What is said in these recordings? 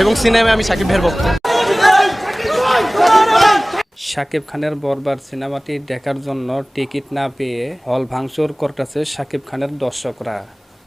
এবং সিনেমায় আমি সাকিব ভাইয়ের ভক্ত। শাকিব খানের বরবার সিনেমাটি দেখার জন্য টিকিট না পেয়ে হল ভাঙচুর করতেছে শাকিব খানের দর্শকরা।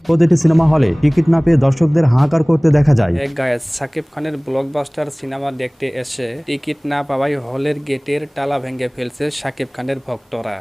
প্রতিটি সিনেমা হলে টিকিট না পেয়ে দর্শকদের হাহাকার করতে দেখা যায়। এক গায়ে সাকিব খানের ব্লকবাস্টার সিনেমা দেখতে এসে টিকিট না পাওয়ায় হলের গেটের তালা ভেঙে ফেলছে শাকিব খানের ভক্তরা।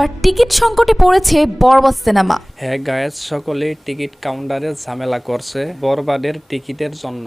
এইবার টিকিট সংকটে পড়েছে বরবাদ সিনেমা। হ্যাঁ গায়েস সকলে টিকিট কাউন্টারে ঝামেলা করছে বরবাদের টিকিটের জন্য।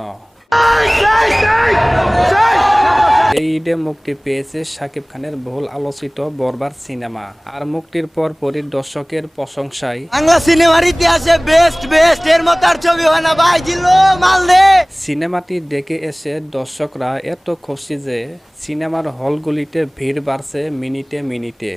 এই ঈদে মুক্তি পেয়েছে শাকিব খানের বহুল আলোচিত বরবার সিনেমা। আর মুক্তির পর পরই দর্শকের প্রশংসায় বাংলা সিনেমার ইতিহাসে বেস্ট বেস্ট এর মতো আর ছবি হয় না। ভাই জিল্লো মাল দে। সিনেমাটি দেখে এসে দর্শকরা এত খুশি যে সিনেমার হলগুলিতে ভিড় বাড়ছে মিনিটে মিনিটে।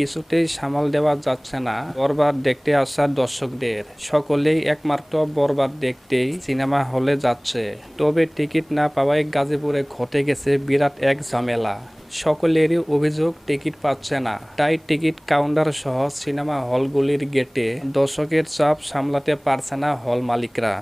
কিছুতেই সামাল দেওয়া যাচ্ছে না, বরবাদ দেখতে আসা দর্শকদের। সকলেই একমাত্র বরবাদ দেখতেই সিনেমা হলে যাচ্ছে। তবে টিকিট না পাওয়ায় গাজীপুরে ঘটে গেছে বিরাট এক ঝামেলা। সকলেরই অভিযোগ, টিকিট পাচ্ছে না। তাই টিকিট কাউন্টার সহ সিনেমা হলগুলির গেটে দর্শকের চাপ সামলাতে পারছে না হল মালিকরা।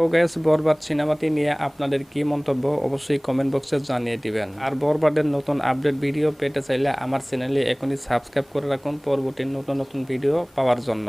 তো গ্যাস বরবাদ সিনেমাটি নিয়ে আপনাদের কি মন্তব্য অবশ্যই কমেন্ট বক্সে জানিয়ে দিবেন। আর বরবাদের নতুন আপডেট ভিডিও পেতে চাইলে আমার চ্যানেলে এখনই সাবস্ক্রাইব করে রাখুন। পরবর্তী নতুন নতুন ভিডিও পাওয়ার জন্য।